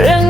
And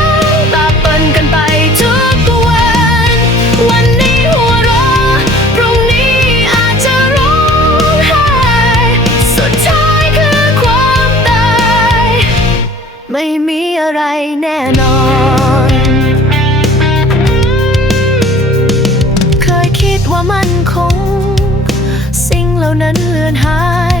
นั้นเลือนหาย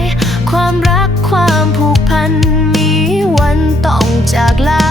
ความรักความผูกพัน มีวันต้องจากลา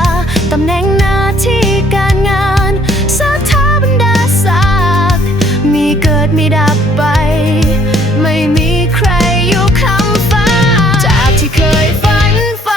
ตำแหน่งหน้าที่การงานสถาบันดาศักมีเกิดมีดับไป ไม่มีใครอยู่คำฟ้า จากที่เคยฝันไฟ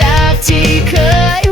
จากที่เคย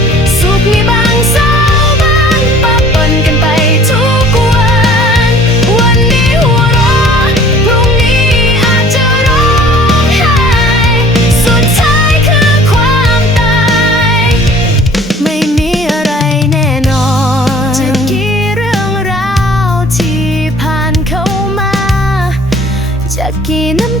จะ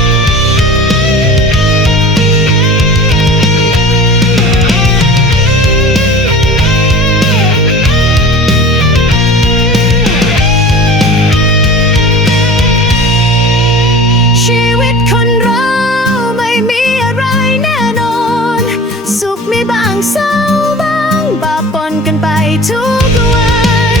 ทุกวัน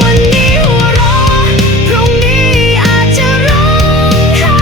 วันนี้หัวเราะพรุ่งนี้อาจจะร้องไห้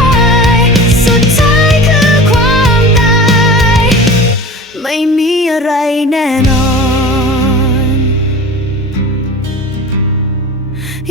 สุดท้ายคือความตาย ไม่มีอะไรแน่นอน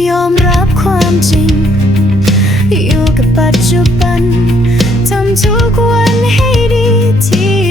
ยอมรับความจริง อยู่กับปัจจุบันทำทุกวันให้ดีที่